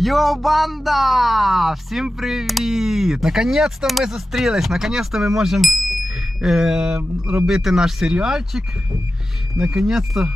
Йо, банда! Всім привіт! Наконець-то ми зустрілись, наконець-то ми можемо е, робити наш серіальчик. Наконець-то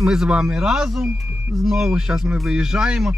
ми з вами разом знову. Зараз ми виїжджаємо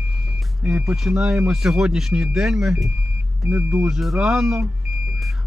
і починаємо сьогоднішній день. Ми не дуже рано,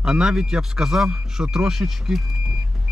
а навіть я б сказав, що трошечки,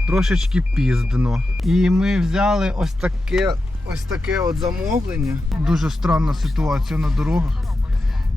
трошечки піздно. І ми взяли ось таке, ось таке от замовлення. Дуже странна ситуація на дорогах.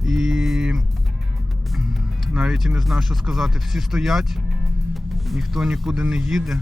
І навіть і не знаю, що сказати. Всі стоять, ніхто нікуди не їде.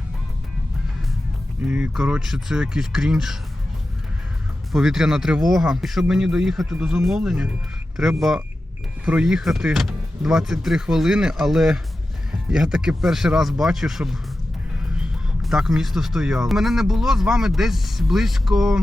І коротше це якийсь крінж. Повітряна тривога. І щоб мені доїхати до замовлення, треба проїхати 23 хвилини, але я таки перший раз бачу, щоб так місто стояло. Мене не було з вами десь близько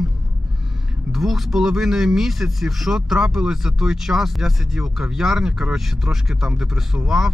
двох з половиною місяців. Що трапилось за той час? Я сидів у кав'ярні, коротше, трошки там депресував.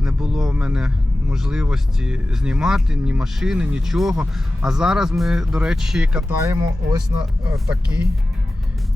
Не було в мене можливості знімати ні машини, нічого. А зараз ми, до речі, катаємо ось на е, такій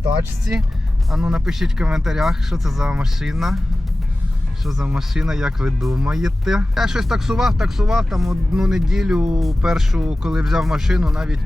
тачці. А ну напишіть в коментарях, що це за машина. Що за машина, як ви думаєте? Я щось таксував, таксував там одну неділю, першу, коли взяв машину, навіть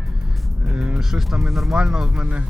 е, щось там і нормально в мене.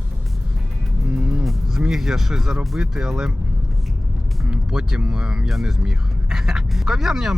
Ну, зміг я щось заробити, але потім е, я не зміг. Кав'ярня.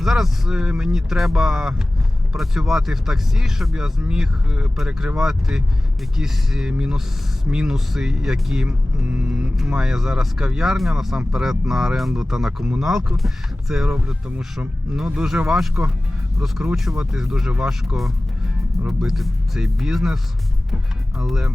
Зараз е, мені треба працювати в таксі, щоб я зміг е, перекривати якісь е, мінус, мінуси, які має зараз кав'ярня, насамперед на оренду та на комуналку. Це я роблю, тому що ну, дуже важко розкручуватись, дуже важко робити цей бізнес. Але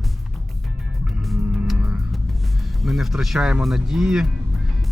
ми не втрачаємо надії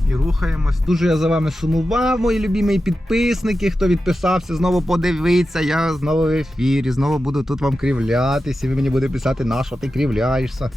і рухаємось. Дуже я за вами сумував, мої любімі підписники. Хто відписався, знову подивиться. Я знову в ефірі, знову буду тут вам кривлятися. І ви мені будете писати, на що ти кривляєшся.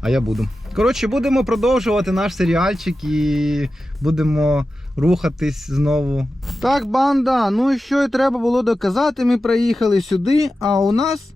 А я буду. Коротше, будемо продовжувати наш серіальчик і будемо рухатись знову. Так, банда, ну і що і треба було доказати. Ми приїхали сюди, а у нас,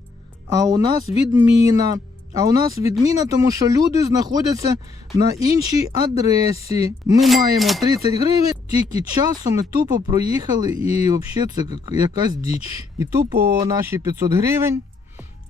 а у нас відміна. А у нас відміна, тому що люди знаходяться на іншій адресі. Ми маємо 30 гривень, тільки часу ми тупо проїхали і взагалі це якась діч. І тупо наші 500 гривень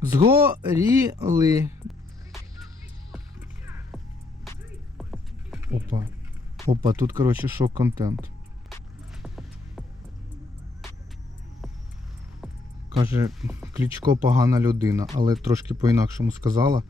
згоріли. Опа. Опа, тут, коротше, шок-контент. Каже, Кличко погана людина, але трошки по-інакшому сказала. Е,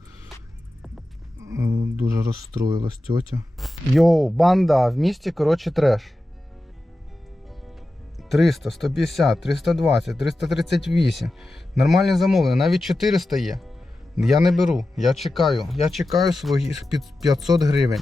Дуже розстроїлась тьотя. Йоу, банда, в місті, коротше, треш. 300, 150, 320, 338. Нормальне замовлення, навіть 400 є. Я не беру, я чекаю. Я чекаю своїх 500 гривень.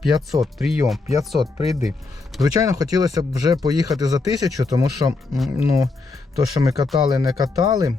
500, прийом, 500, прийди. Звичайно, хотілося б вже поїхати за 1000, тому що, ну, то, що ми катали, не катали.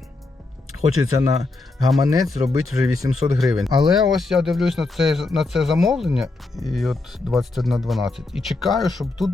Хочеться на гаманець зробити вже 800 гривень. Але ось я дивлюсь на це, на це замовлення, і от 21.12, і чекаю, щоб тут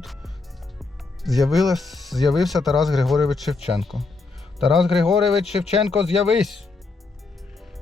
з'явився Тарас Григорьович Шевченко. Тарас Григорьович Шевченко, з'явись!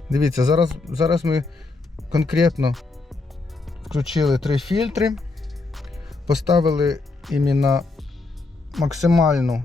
Дивіться, зараз, зараз ми конкретно включили три фільтри, поставили іменно максимальну,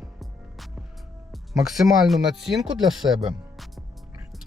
максимальну націнку для себе,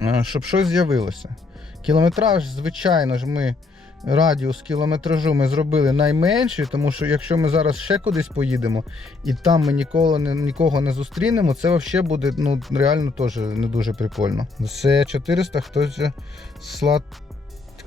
е, щоб щось з'явилося. Кілометраж, звичайно ж, ми радіус кілометражу ми зробили найменший, тому що якщо ми зараз ще кудись поїдемо і там ми ніколи не, нікого не зустрінемо, це взагалі буде ну, реально теж не дуже прикольно. Це 400, хтось вже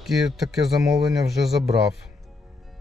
сладке таке замовлення вже забрав.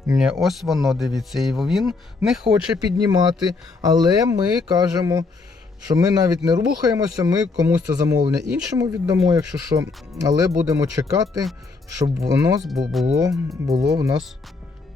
Ні, ось воно, дивіться, і він не хоче піднімати, але ми кажемо, що ми навіть не рухаємося, ми комусь це замовлення іншому віддамо, якщо що, але будемо чекати, щоб воно було, було в нас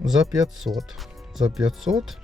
за 500. За 500.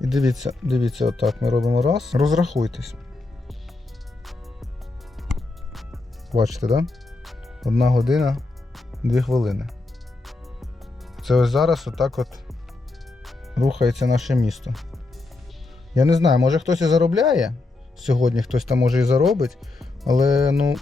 І дивіться, дивіться, отак ми робимо раз. Розрахуйтесь. Бачите, так? Да? Одна година, дві хвилини. Це ось зараз отак от рухається наше місто. Я не знаю, може хтось і заробляє. Сьогодні хтось там може і заробить. Але ну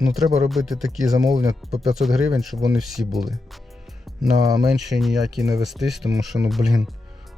Ну, треба робити такі замовлення по 500 гривень, щоб вони всі були. На менше ніякі не вестись, тому що, ну блін,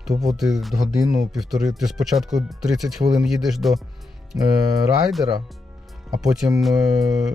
тупо ти годину, півтори. Ти спочатку 30 хвилин їдеш до е, райдера, а потім е,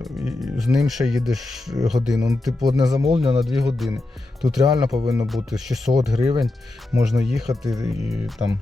з ним ще їдеш годину. Ну, типу, одне замовлення на 2 години. Тут реально повинно бути 600 гривень, можна їхати і там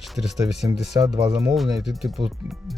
480, два замовлення, і ти, типу,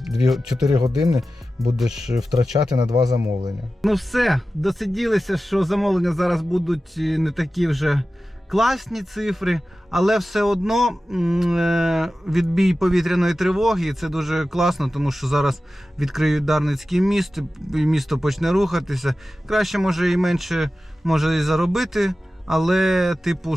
2, 4 години будеш втрачати на два замовлення. Ну все, досиділися, що замовлення зараз будуть не такі вже класні цифри, але все одно е, відбій повітряної тривоги. Це дуже класно, тому що зараз відкриють Дарницький міст, і місто почне рухатися. Краще може і менше може і заробити, але типу,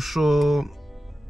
що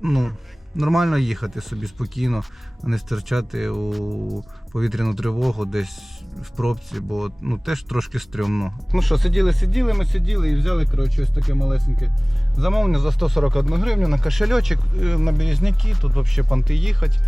ну. Нормально їхати собі спокійно, а не стирчати у повітряну тривогу десь в пробці, бо ну теж трошки стрьомно. Ну що, сиділи, сиділи, ми сиділи і взяли коротше, ось таке малесеньке замовлення за 141 гривню на кошельочок е, на Березняки. Тут взагалі панти їхати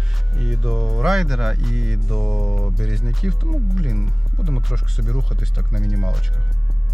і до райдера, і до Березняків. Тому, блін, будемо трошки собі рухатись так на мінімалочках.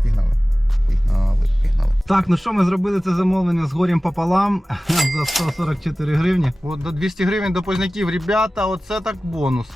Пігнали. Пігнали, пігнали. Так, ну що, ми зробили це замовлення з горем пополам за 144 гривні. От до 200 гривень до позняків. Ребята, оце так бонус.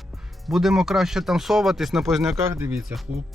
Будемо краще там соватись на позняках, дивіться. Хуп.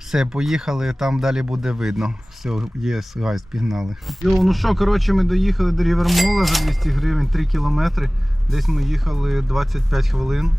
Все, поїхали, там далі буде видно. Все, є, гайс, пігнали. Йо, ну що, коротше, ми доїхали до Рівермола за 200 гривень, 3 кілометри. Десь ми їхали 25 хвилин.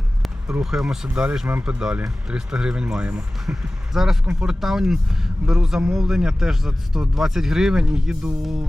Рухаємося далі, жмемо педалі. 300 гривень маємо. Зараз в Комфорттаун беру замовлення теж за 120 гривень і їду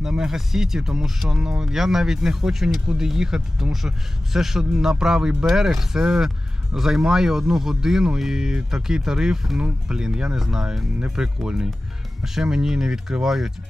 на Мегасіті, тому що ну, я навіть не хочу нікуди їхати, тому що все, що на правий берег, все займає одну годину і такий тариф, ну, блін, я не знаю, не прикольний. А ще мені не відкривають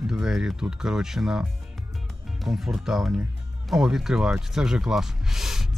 двері тут, коротше, на Комфорттауні. О, відкривають, це вже клас.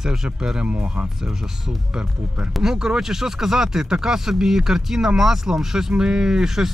Це вже перемога, це вже супер-пупер. Ну, коротше, що сказати, така собі картина маслом, щось ми щось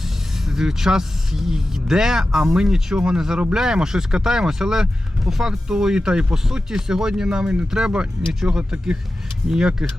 час йде, а ми нічого не заробляємо, щось катаємось, але по факту і та і по суті сьогодні нам і не треба нічого таких ніяких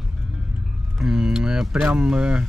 е, прям е,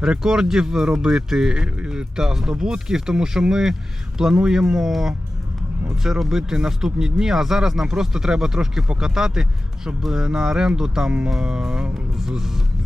рекордів робити е, та здобутків, тому що ми плануємо це робити наступні дні, а зараз нам просто треба трошки покатати, щоб е, на оренду там е,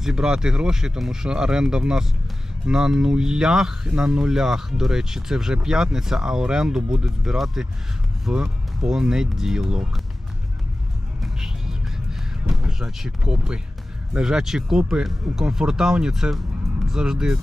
зібрати гроші, тому що оренда в нас на нулях, на нулях, до речі, це вже п'ятниця, а оренду будуть збирати в понеділок. Лежачі копи. Лежачі копи у комфортауні це завжди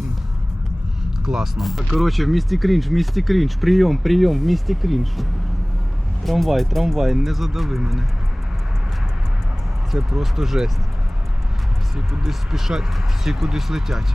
класно. Коротше, в місті крінж, в місті крінж, прийом, прийом, в місті крінж. Трамвай, трамвай, не задави мене. Це просто жесть. Всі кудись спішать, всі кудись летять.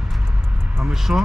А ми що?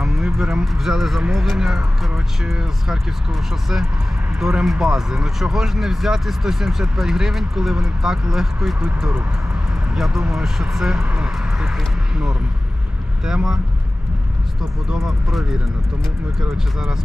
А ми беремо, взяли замовлення коротше, з Харківського шосе до рембази. Ну чого ж не взяти 175 гривень, коли вони так легко йдуть до рук? Я думаю, що це ну, типу норм. Тема стопудово провірена. Тому ми коротше, зараз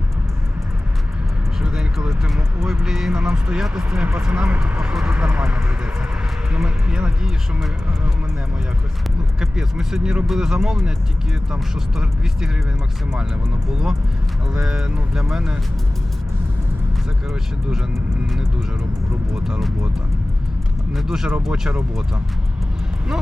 швиденько летимо. Ой, блін, а нам стояти з цими пацанами тут походу нормально прийдеться. Ну, ми, я надію, що ми е, минемо якось. Ну, капець, ми сьогодні робили замовлення, тільки там що 100, 200 гривень максимальне воно було. Але ну, для мене це коротше дуже не дуже робота, робота. Не дуже робоча робота. Ну,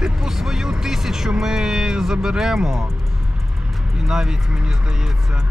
типу, свою тисячу ми заберемо. І навіть мені здається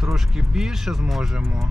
трошки більше зможемо.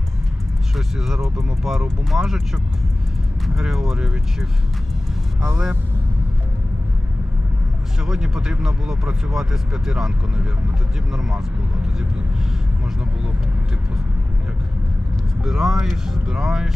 Щось і заробимо пару бумажечок Григорьовичів. Але сьогодні потрібно було працювати з п'яти ранку, навірно. Тоді б нормас було. Тоді б можна було типу, як збираєш, збираєш,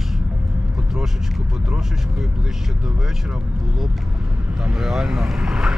потрошечку, потрошечку і ближче до вечора було б там реально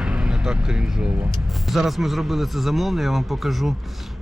ну, не так крінжово. Зараз ми зробили це замовлення, я вам покажу,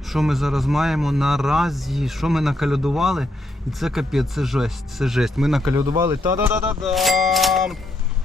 що ми зараз маємо наразі, що ми накалюдували. І це капець, це жесть, це жесть. Ми накалюдували та-да-да-да-дам!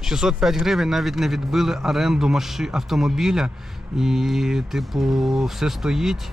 605 гривень навіть не відбили оренду маши автомобіля. І, типу, все стоїть.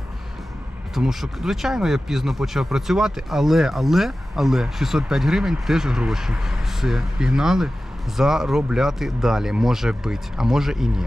Тому що, звичайно, я пізно почав працювати, але, але, але 605 гривень теж гроші. Все, пігнали заробляти далі. Може бути, а може і ні.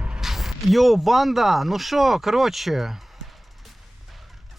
Йоу, банда! Ну що, коротше.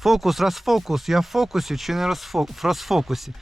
Фокус, розфокус. Я в фокусі чи не в розфокусі.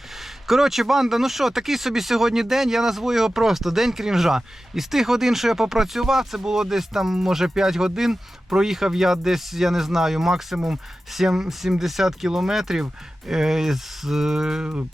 Коротше, банда, ну що, такий собі сьогодні день, я назву його просто День крінжа. Із тих годин, що я попрацював, це було десь там, може, 5 годин. Проїхав я десь, я не знаю, максимум сім- 70 кілометрів, е, з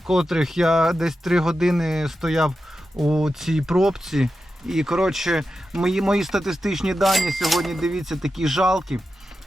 котрих я десь 3 години стояв у цій пробці. І коротше, мої, мої статистичні дані сьогодні дивіться такі жалкі.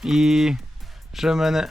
І що в мене.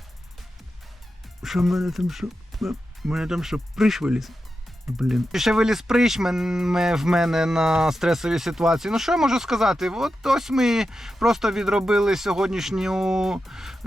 Що в мене там що? В мене там що приш виліз? Блін. Ще виліз прищ в мене на стресовій ситуації. Ну що я можу сказати? От ось ми просто відробили сьогоднішню,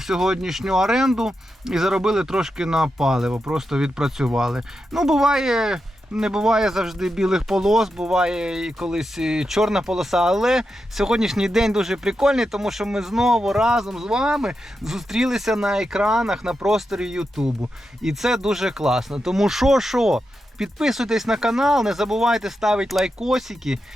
сьогоднішню оренду і заробили трошки на паливо, просто відпрацювали. Ну, буває. Не буває завжди білих полос, буває і колись чорна полоса, але сьогоднішній день дуже прикольний, тому що ми знову разом з вами зустрілися на екранах на просторі Ютубу. І це дуже класно. Тому що, що, підписуйтесь на канал, не забувайте ставити лайкосики.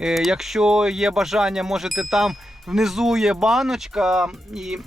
Е, Якщо є бажання, можете там внизу є баночка і.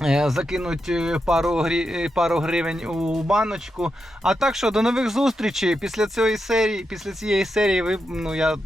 Е, Закинуть е, пару, грі... е, пару гривень у баночку. А так що до нових зустрічей. Після цієї серії, після цієї серії ви, ну я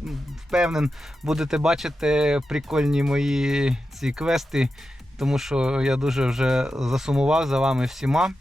впевнен, будете бачити прикольні мої ці квести, тому що я дуже вже засумував за вами всіма.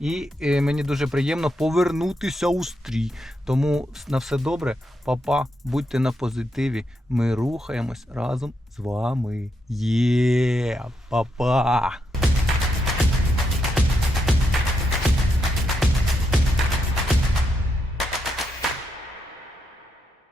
І мені дуже приємно повернутися у стрій. Тому на все добре, папа, будьте на позитиві. Ми рухаємось разом з вами. Є, папа!